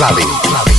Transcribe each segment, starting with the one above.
Clubbing.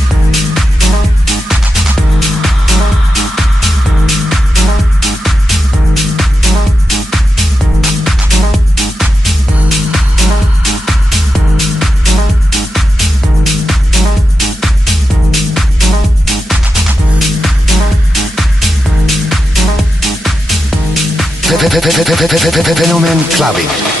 Clubbing. clubbing.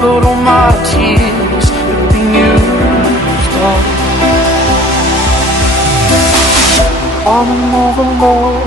but all my tears have been used up on another love,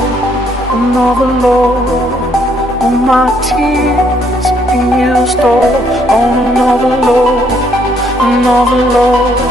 another love. All my tears have been used up on another love, another love.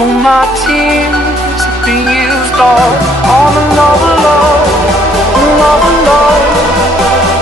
All my tears have been used up on another love, another love.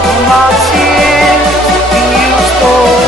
All my tears have been used up.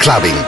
Clubbing.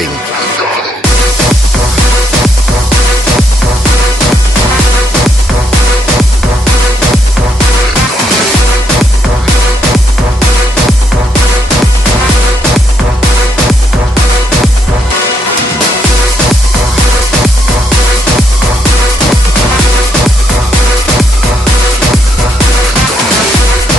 Clubbing.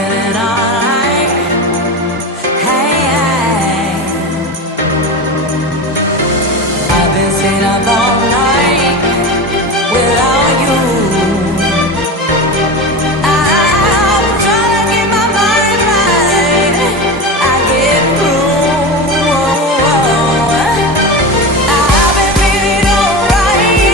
Loaded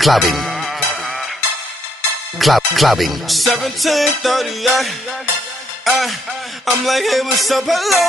Clubbing. Club clubbing. 1738. Uh, I'm like, hey, what's up? Hello.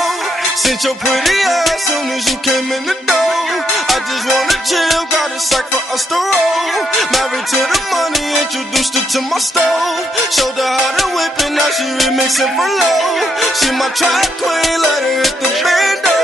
Since your pretty ass soon as you came in the door. I just wanna chill, got a sack for us to roll. Married to the money, introduced her to my stove. Showed her how to whip it, now she remixing for low. She my trap queen, let her hit the bando.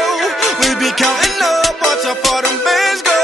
We be counting up, watch how far them bands go.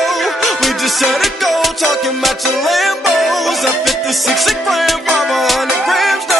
We just set a goal, talking matching Lambos. At 56 a gram, 500 grams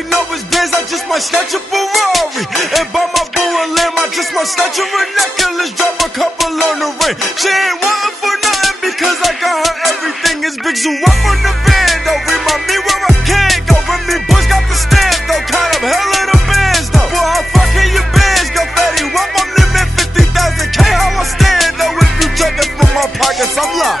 snatch a Ferrari. And buy my boo a I just might snatch her a necklace, drop a couple on the ring. She ain't wanting for nothing because I got her everything. Is big zoo up on the band, though. Remind me where I can't go. When me Bush got the stamp, though. Kind of hell of the bands, though. Boy, how fucking your bands go fatty? On them at 50,000 K, how I stand, though. If you check it from my pockets, I'm lost.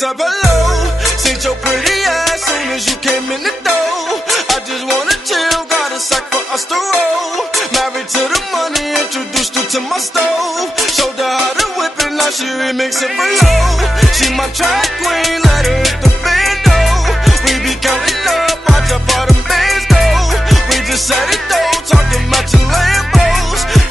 What's up, hello? Seen your pretty ass soon as you came in the door. I just wanna chill, got a sack for us to roll. Married to the money, introduced her to my stove. Showed her how to whip it, now she remixing for low. She my trap queen, let her